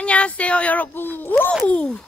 안녕하세요, 여러분. 우!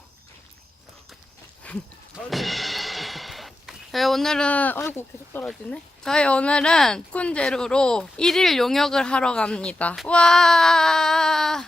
저희 오늘은 어이구 계속 떨어지네. 저희 오늘은 쿤제루로 1일 용역을 하러 갑니다. 와.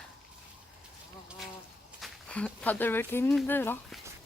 다들 왜 이렇게 힘들어?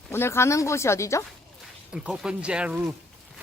오늘 가는 곳이 어디죠? 코콘제루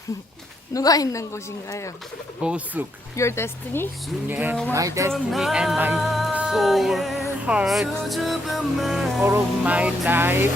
누가 있는 곳인가요? 보숙 Your Destiny? yeah, My destiny and my soul heart All of my life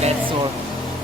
That's all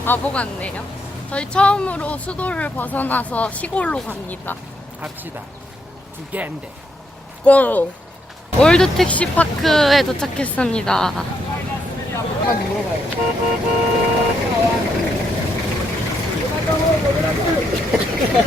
바보 같네요. 저희 처음으로 수도를 벗어나서 시골로 갑니다. 갑시다 두 개인데 고! 올드 택시 파크에 도착했습니다.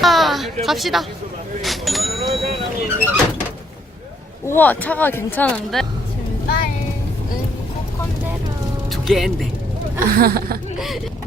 아, 갑시다. 우와, 차가 괜찮은데? 출발은 코콘대로. 두 개인데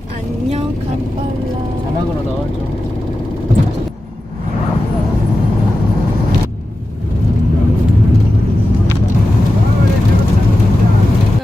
안녕, 깜빨라. 자막으로 넣어줘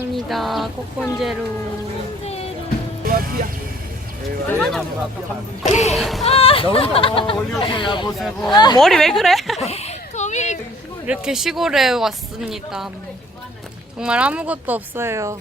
입니다. 코콘제로. 머리 왜 그래? 이렇게 시골에 왔습니다. 정말 아무것도 없어요.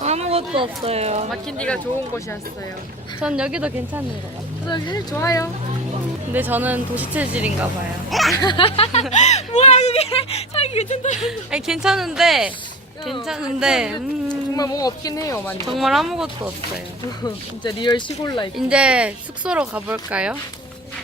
아무것도 없어요. 마킨디가 좋은 곳이었어요. 전 여기도 괜찮은 것 같아요. 사실 좋아요. 근데 저는 도시 체질인가 봐요. 뭐야 그게? 자기 괜찮다. 아니 괜찮은데 괜찮은데 음, 정말 뭔가 없긴 해요, 많이. 정말 아무것도 없어요. 진짜 리얼 시골 라이프. 이제 숙소로 가볼까요?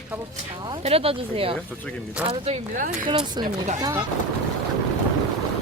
가봅시다. 데려다 주세요. 저쪽입니다. 아, 저쪽입니다. 그렇습니다.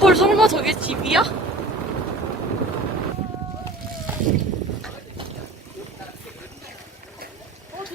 헐 설마 저게 집이야?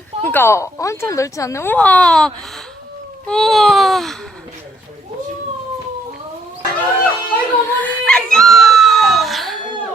그러니까 엄청 넓지 않네. 우와, 우와. 안녕.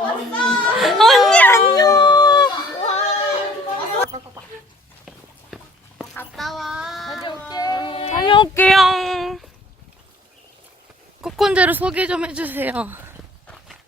언니 안녕. 다녀올게요. 코콘제로 소개 좀 해주세요.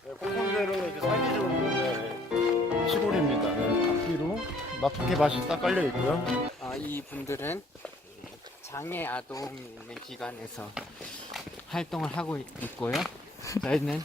네, 코콘대로는 이제 살기적으로 보면 시골입니다. 네, 앞뒤로 나토케 밭이 딱 깔려 있고요. 어, 이분들은 장애 아동 있는 기관에서 활동을 하고 있- 있고요 저희는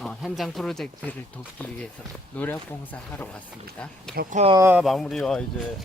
어, 현장 프로젝트를 돕기 위해서 노력봉사 하러 왔습니다 벽화 마무리와 이제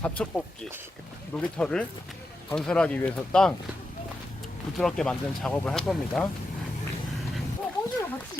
잡초 뽑기 놀이터를 건설하기 위해서 땅 부드럽게 만드는 작업을 할 겁니다.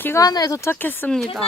기관에 도착했습니다.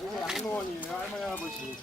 양로원이에요, 할머니 할아버지.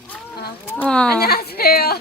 안녕하세요.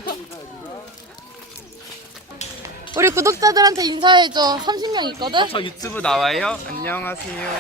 우리 구독자들한테 인사해줘. 30명 있거든? 저 유튜브 나와요? 안녕하세요.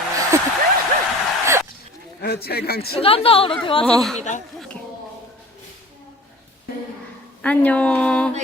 최강 주간적으로 대화 중입니다. 안녕.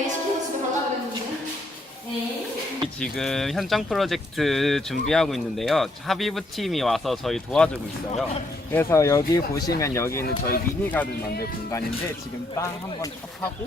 지금 현장 프로젝트 준비하고 있는데요. 하비브 팀이 와서 저희 도와주고 있어요. 그래서 여기 보시면 여기는 저희 미니 가든 만들 공간인데 지금 땅 한번 탑하고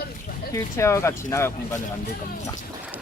휠체어가 지나갈 공간을 만들 겁니다.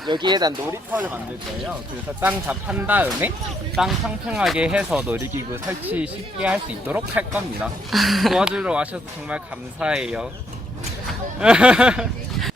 여기에다 놀이터를 만들 거예요. 그래서 땅 다 판 다음에 땅 평평하게 해서 놀이기구 설치 쉽게 할 수 있도록 할 겁니다. 도와주러 와셔서 정말 감사해요.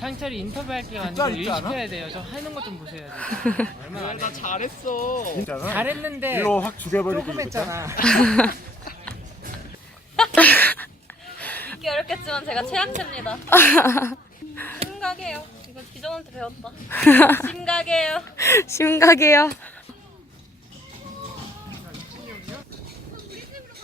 상철이 인터뷰할게요. 아니고 일 시켜야 돼요. 저 하는 거좀 보세요. 지금. 얼마나 안 해. 잘했어. 진짜나? 잘했는데 일로 확 죽여버리기. 조금 했잖아. 듣기 어렵겠지만 제가 최악체입니다. 심각해요. 이거 기정한테 배웠다. 심각해요. 심각해요.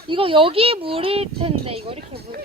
이거 여기 물일 텐데 이거 이렇게 물.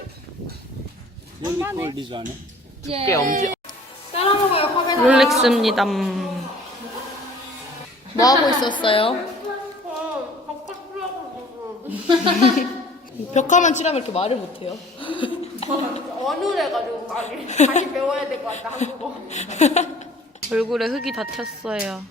여기 꼴 리조 안에 예. 따라 먹어요. 롤렉스입니다. 뭐 하고 있었어요? 벽화만 칠하면 이렇게 말을 못해요. 어눌해가지고 다시 다시 배워야 될 것 같다 한국어. 얼굴에 흙이 다 튀었어요.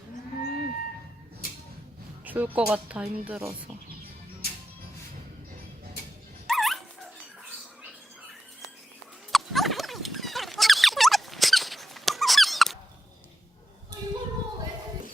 죽을 것 같아 힘들어서.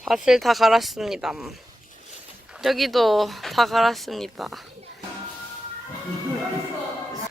밭을 다 갈았습니다. 여기도 다 갈았습니다.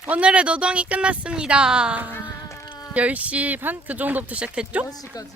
오늘의 노동이 끝났습니다. 10시 반? 그 정도부터 시작했죠? 6시까지.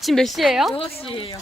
지금 몇 시예요? 6시예요.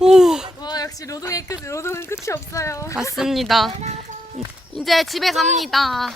오, 와, 역시 노동의 끝, 노동은 끝이 없어요. 맞습니다. 이제 집에 갑니다.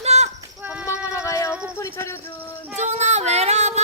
밥 먹으러 가요. 코코리 차려준. 쪼나 외라바.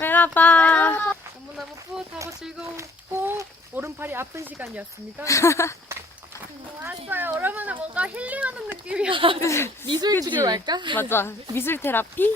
외라바. 너무너무 뿌듯하고 즐거웠고, 오른팔이 아픈 시간이었습니다. 좋았어요. 오랜만에 뭔가 힐링하는 느낌이야. 미술 치료랄까? 맞아. 미술 테라피?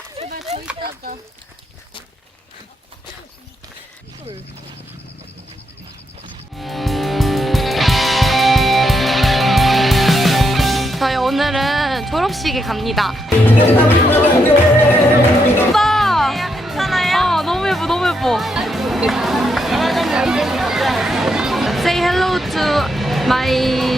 저희 오늘은 졸업식에 갑니다.